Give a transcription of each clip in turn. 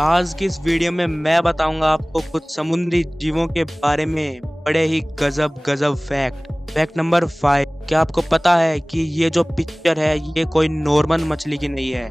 आज की इस वीडियो में मैं बताऊँगा आपको कुछ समुद्री जीवों के बारे में बड़े ही गजब गजब फैक्ट फैक्ट नंबर फाइव क्या आपको पता है कि ये जो पिक्चर है, ये कोई नॉर्मल मछली की नहीं है?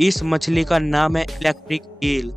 इस मछली का नाम है इलेक्ट्रिक ईल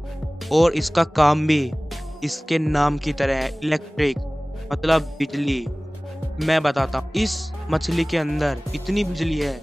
और इसका काम भी इसके नाम की तरह है इलेक्ट्रिक मतलब बिजली। मैं बताता हूँ, इस मछली के अंदर इतनी बिजली है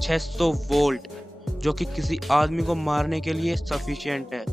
600 वोल्ट जो कि किसी आदमी को मारने के लिए सफिशियंट है।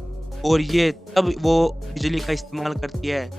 और ये तब वो बिजली का इस्तेमाल करती है,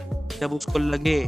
जब उसको लगे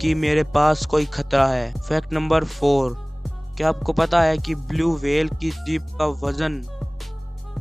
कि मेरे पास कोई खतरा है। फैक्ट नंबर फोर क्या आपको पता है कि ब्लू व्हेल की जीप का वज़न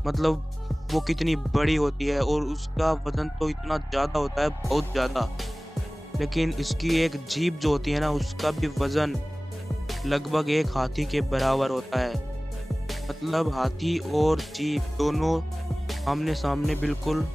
मतलब वो कितनी बड़ी होती है और उसका वज़न तो इतना ज़्यादा होता है, बहुत ज़्यादा। लेकिन इसकी एक जीप जो होती है ना, उसका भी वज़न लगभग एक हाथी के बराबर होता है। मतलब हाथी और जीप दोनों आमने सामने बिल्कुल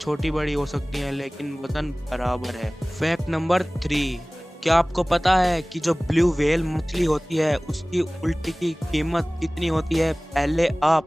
छोटी बड़ी हो सकती हैं, लेकिन वज़न बराबर है। फैक्ट नंबर थ्री, क्या आपको पता है कि जो ब्लू व्हेल मछली होती है, उसकी उल्टी की कीमत कितनी होती है? पहले आप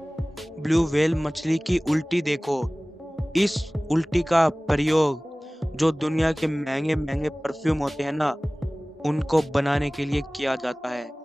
ब्लू व्हेल मछली की उल्टी देखो। इस उल्टी का प्रयोग जो दुनिया के महँगे महँगे परफ्यूम होते हैं ना, उनको बनाने के लिए किया जाता है।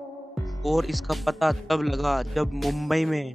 और इसका पता तब लगा जब मुंबई में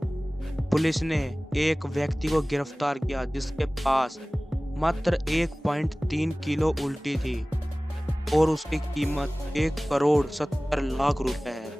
पुलिस ने एक व्यक्ति को गिरफ़्तार किया, जिसके पास मात्र 1.3 किलो उल्टी थी और उसकी कीमत एक करोड़ सत्तर लाख रुपए है।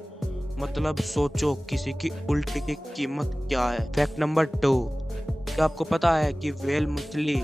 मतलब सोचो किसी की उल्टी की कीमत क्या है। फैक्ट नंबर टू, क्या आपको पता है कि वेल मछली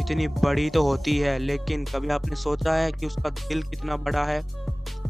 इतनी बड़ी तो होती है, लेकिन कभी आपने सोचा है कि उसका दिल कितना बड़ा है?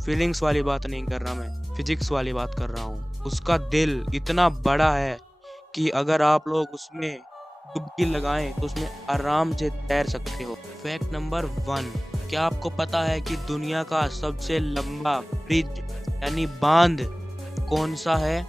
फीलिंग्स वाली बात नहीं कर रहा मैं फिजिक्स वाली बात कर रहा हूँ। उसका दिल इतना बड़ा है कि अगर आप लोग उसमें डुबकी लगाएँ तो उसमें आराम से तैर सकते हो। फैक्ट नंबर वन क्या आपको पता है कि दुनिया का सबसे लंबा ब्रिज यानी बाँध, कौन सा है?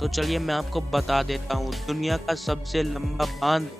तो चलिए मैं आपको बता देता हूँ। दुनिया का सबसे लंबा बाँध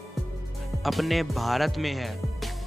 अपने भारत में है,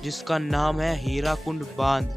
जिसका नाम है हीरा हीराकुंड बाँध,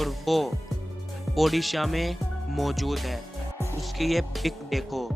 और वो ओडिशा में मौजूद है। उसकी ये पिक देखो।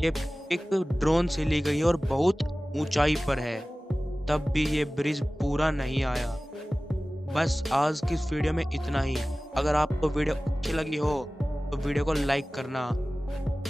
ये पिक ड्रोन से ली गई और बहुत ऊंचाई पर है। तब भी ये ब्रिज पूरा नहीं आया। बस आज की इस वीडियो में इतना ही। अगर आपको वीडियो अच्छी लगी हो तो वीडियो को लाइक करना।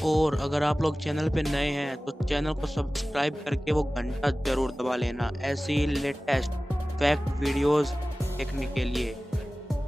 और अगर आप लोग चैनल पे नए हैं तो चैनल को सब्सक्राइब करके वो घंटा ज़रूर दबा लेना। ऐसी लेटेस्ट फैक्ट वीडियोस देखने के लिए।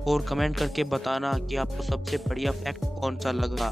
और कमेंट करके बताना कि आपको सबसे बढ़िया फैक्ट कौन सा लगा।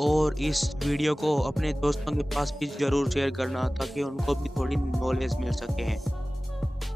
और इस वीडियो को अपने दोस्तों के पास भी ज़रूर शेयर करना ताकि उनको भी थोड़ी नॉलेज मिल सके।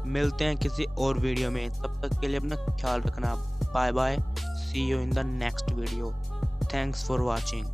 मिलते हैं किसी और वीडियो में। तब तक के लिए अपना ख्याल रखना। Bye bye see you in the next video thanks for watching